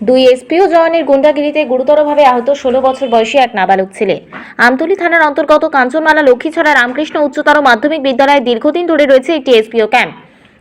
দুই এসপিও জওয়ানের গুন্ডাগিরিতে গুরুতরভাবে আহত ষোলো বছর বয়সী এক নাবালক ছেলে। আমতলি থানার অন্তর্গত কাঞ্চনমালা লক্ষ্মীছড়া রামকৃষ্ণ উচ্চতর মাধ্যমিক বিদ্যালয়ে দীর্ঘদিন ধরে রয়েছে একটি এসপিও ক্যাম্প।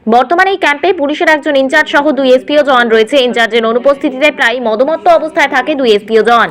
বর্তমানে এই ক্যাম্পে পুলিশের একজন ইনচার্জ সহ দুই এসপিও জওয়ান রয়েছে। ইনচার্জের অনুপস্থিতিতে প্রায় মদমত্ত অবস্থায় থাকে দুই এসপিও জওয়ান।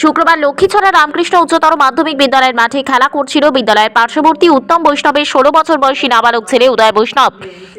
শুক্রবার লক্ষ্মীছড়া রামকৃষ্ণ উচ্চতর মাধ্যমিক বিদ্যালয়ের মাঠে খেলা করছিল বিদ্যালয়ের পার্শ্ববর্তী উত্তম বৈষ্ণবের ষোলো বছর বয়সী নাবালক ছেলে উদয় বৈষ্ণব।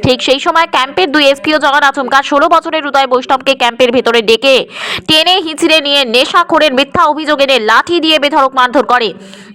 ঠিক সেই সময় ক্যাম্পের দুই এসপিও জওয়ান আচমকা ষোলো বছরের উদয় বৈষ্ণবকে ক্যাম্পের ভেতরে ডেকে টেনে হিঁচড়ে নিয়ে নেশাখোরের মিথ্যা অভিযোগ এনে লাঠি দিয়ে বেধড়ক মারধর করে।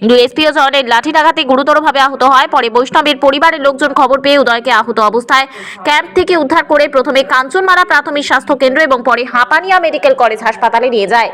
দুই এসপিও জওয়ানের লাঠি ডাকাতে গুরুতরভাবে আহত হয়, পরে বৈষ্ণবের পরিবারের লোকজন খবর পেয়ে উদয়কে আহত অবস্থায় ক্যাম্প থেকে উদ্ধার করে প্রথমে কাঞ্চনমালা প্রাথমিক স্বাস্থ্য কেন্দ্র এবং পরে হাঁপানিয়া মেডিকেল কলেজ হাসপাতালে নিয়ে যায়।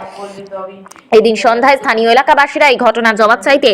এদিন সন্ধ্যায় স্থানীয় এলাকাবাসীরা এই ঘটনার জবাব চাইতে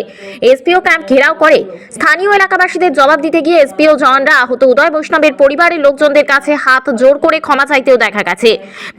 এসপিও ক্যাম্প ঘেরাও করে। স্থানীয় এলাকাবাসীদের জবাব দিতে গিয়ে এসপিও জওয়ানরা আহত উদয় বৈষ্ণবের পরিবারের লোকজনদের কাছে হাত জোর করে ক্ষমা চাইতেও দেখা গেছে।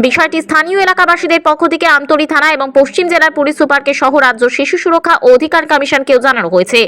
বিষয়টি স্থানীয় এলাকাবাসীদের পক্ষ থেকে আমতলী থানা এবং পশ্চিম জেলার পুলিশ সুপারকে সহ রাজ্য শিশু সুরক্ষা ও অধিকার কমিশনকেও জানানো হয়েছে।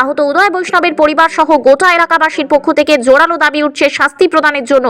আহত উদয় বৈষ্ণবের পরিবার সহ গোটা এলাকাবাসীর পক্ষ থেকে জোরালো দাবি উঠছে শাস্তি প্রদানের জন্য।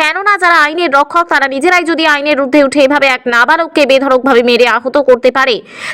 কেননা যারা আইনের রক্ষক, তারা নিজেরাই যদি আইনের ঊর্ধ্বে উঠে এভাবে এক নাবালককে বেধড়কভাবে মেরে আহত করতে পারে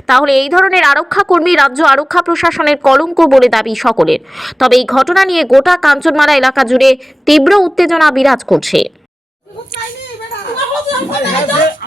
তাহলে এই ধরনের আরক্ষা কর্মী রাজ্য আরক্ষা প্রশাসনের কলঙ্ক বলে দাবি সকলের। তবে এই ঘটনা নিয়ে গোটা কাঞ্চনমালা এলাকা জুড়ে তীব্র উত্তেজনা বিরাজ করছে।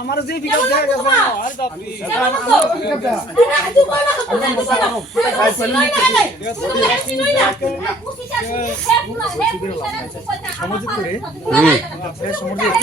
আমার যে বিকাশ দেখা গেছে আর বাপরে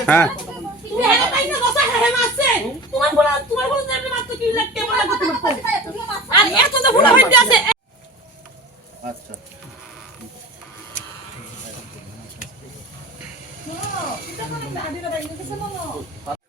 হ্যাঁ। আচ্ছা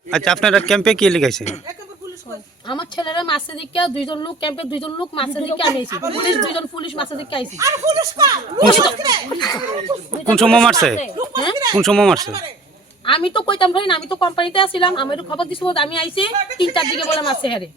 আচ্ছা আপনারা ক্যাম্পে কি লিখাইছে? আমার ছেলেরা মাসে দিকে দুইজন লোক ক্যাম্পে দুইজন লোক মাসে দিকে আমি আইছি পুলিশ দুইজন পুলিশ মাসে দিকে আইছি। কোন সময় মারছে? হ্যাঁ? কোন সময় মারছে? আমি তো কইতাম ভাই আমি তো কোম্পানিতে আছিলাম আমার খবর দিছি আমি আইছি তিনটার দিকে বলে মাসে হারে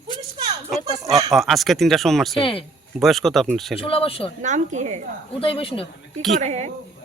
অ- অ, আজকে তিনটার সময় মারছে? হ্যাঁ। বয়স কত আপনার ছেলে? ষোলো বছর। নাম কি হে? উদয় বৈষ্ণব। কি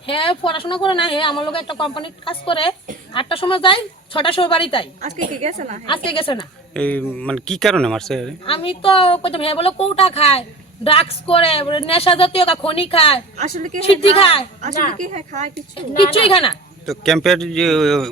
হ্যাঁ পড়াশোনা করে না হে আমার লোক একটা কোম্পানির কাজ করে আটটার সময় যাই ছটার সময় বাড়ি তাই আজকে কি গেছে না? আজকে গেছে না। এই মানে কি কারণে মারছে আমি তো কইতাম হ্যাঁ বলে কৌটা খায় ড্রাগস করে নেশা জাতীয় খনি খায় আসলে কি সিদ্ধি খায়? খায়? আসলে কি হে খায় কিছু? কিচ্ছুই খায় না। তো ক্যাম্পের যে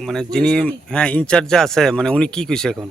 মানে যিনি হ্যাঁ ইনচার্জ আছে মানে উনি কি কইছে এখন?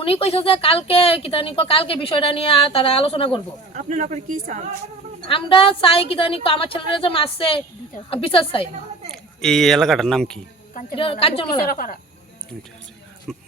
উনি কইছে যে কালকে কিতানি কালকে বিষয়টা নিয়ে তারা আলোচনা করব। আপনি না করে কি চান? আমরা চাই কিতানি কো আমার ছেলেরা যে মাসে বিচার চাই। এই এলাকাটার নাম কি? আচ্ছা।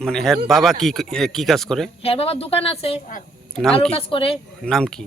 মানে হ্যাঁ বাবা কি কি কাজ করে? হ্যাঁ বাবার দোকান আছে নাম কি? কাজ করে। নাম কি?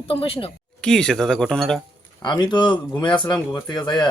উত্তম বৈষ্ণব। কি হয়েছে দাদা ঘটনাটা? আমি তো ঘুমে আসলাম ঘুমের থেকে যাইয়া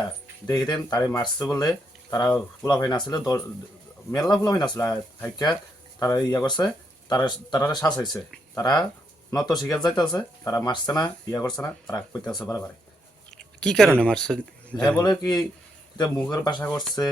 দেখিতেন তারে মারছে বলে। তারা ফুলা ভাই নাছিল মেলা ফুলা ভাই নাছিল থাইকা তারা ইয়া করছে তারা তারা হয়েছে তারা নত শিকার যাইতেছে তারা মারছে না ইয়া করছে না তারা কইতেছে বারে বারে কি কারণে মারছে? হ্যাঁ বলে কি এটা মুখের ভাষা করছে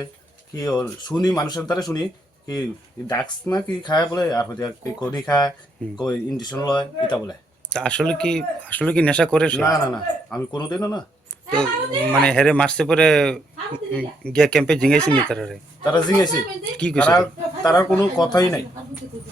কি ওর শুনি মানুষের দ্বারা শুনি কি ডাক্স না কি খায় বলে আর হচ্ছে কি কনি খায় কই ইঞ্জেকশন লয় এটা বলে। আসলে কি আসলে কি নেশা করে না না না আমি কোনোদিনও না তো মানে হেরে মারছে পরে গিয়া ক্যাম্পে জিঙ্গাইছে নি তারা রে? তারা জিজ্ঞেসি কি কইছে তারা তারা? কোনো কথাই নাই।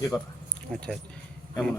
এ কথা। আচ্ছা আচ্ছা। এমন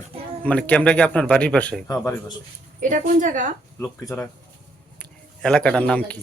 মানে ক্যাম্পটা কি আপনার বাড়ির পাশে? হ্যাঁ বাড়ির পাশে। এটা কোন জায়গা? লক্ষ্মী ছাড়া এলাকাটার নাম কি?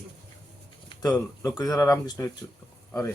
তো লক্ষ্মী ছাড়া রামকৃষ্ণ একটু- আরে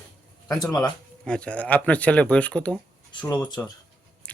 কাঞ্চনমালা আচ্ছা আপনার ছেলে বয়স কত? ষোলো বছর।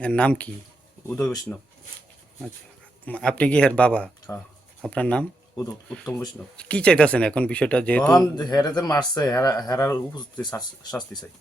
এর নাম কি? উদয় বৈষ্ণব। আচ্ছা আপনি কি হের বাবা? হ্যাঁ। আপনার নাম? উত্তম বৈষ্ণব। কি চাইতেছেন এখন বিষয়টা? যেহেতু হেরাতে মারছে হেরা হেরার উপস্থিতি শাস্তি চাই।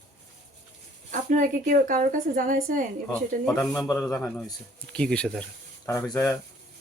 আপনারা কি কেউ কারোর কাছে জানাইছেন এই বিষয়টা নিয়ে? প্রধান মেম্বারের জানানো হয়েছে। কি কইছে তারা? তারা কইছে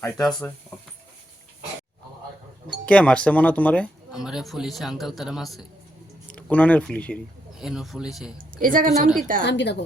আইতা আছে। কে মারছে মনে তোমারে? আমারে পুলিশে আঙ্কাল তারা মাসে কোনানের পুলিশেরই। এনো পুলিশে। এই জায়গার নাম কি তা নাম কি দেখো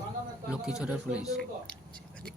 লক্ষ্মীছড়ার পুলিশ।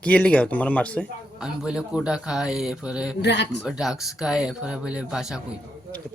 কি লিগা তোমার মারছে? আমি বলে কোটা খায় এরপরে ড্রাগস। খায় এরপরে বলে বাসা কই।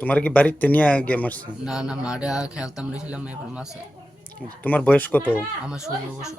তোমার কি বাড়িতে নিয়ে গিয়ে মারছে? না না মাঠে আর খেলতাম রয়েছিলাম এরপর মাসে তোমার বয়স কত? আমার ষোলো বছর।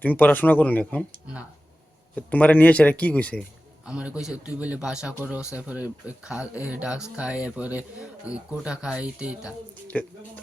তুমি পড়াশোনা করো না এখন? না। তোমার নিয়েছে এরা কি কইছে? আমার কইছে তুই বলে বাসা করো এরপরে খা ড্রাগস খায় এরপরে কোটা খায় ইতে ইতা তো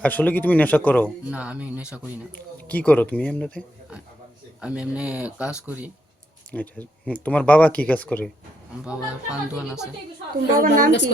আসলে কি তুমি নেশা করো? না আমি নেশা করি না। কি করো তুমি এমনিতে? আমি এমনি কাজ করি। আচ্ছা তোমার বাবা কি কাজ করে? বাবার পান দোকান আছে। তোমার বাবার নাম কি?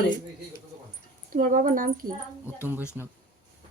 তোমার বাবার নাম কি? উত্তম বৈষ্ণব।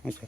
আচ্ছা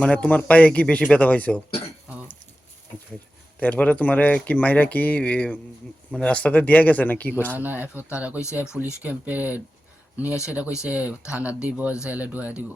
মানে তোমার পায়ে কি বেশি ব্যথা পাইছো? আচ্ছা আচ্ছা। তারপরে তোমার কি মাইরা কি মানে রাস্তাতে দিয়া গেছে না কি না করছে? না এরপর তারা কইছে পুলিশ ক্যাম্পে নিয়ে সেটা কইছে থানার দিব জেলে ডুয়া দিব।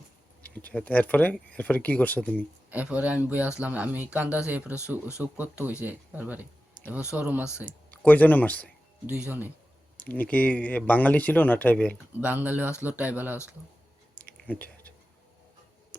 আচ্ছা তারপরে এরপরে? কি করছ তুমি? এরপরে আমি বই আসলাম আমি কান্দাছে এরপরে সুখ করতে হয়েছে বারবারে এরপর শোরুম আছে। কয়জনে মারছে? দুইজনে। নাকি বাঙালি ছিল না ট্রাইবেল? বাঙালিও আসলো ট্রাইবেল আসলো। আচ্ছা আচ্ছা।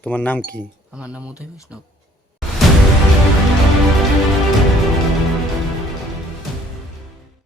তোমার নাম কি? আমার নাম উদয় বৈষ্ণব।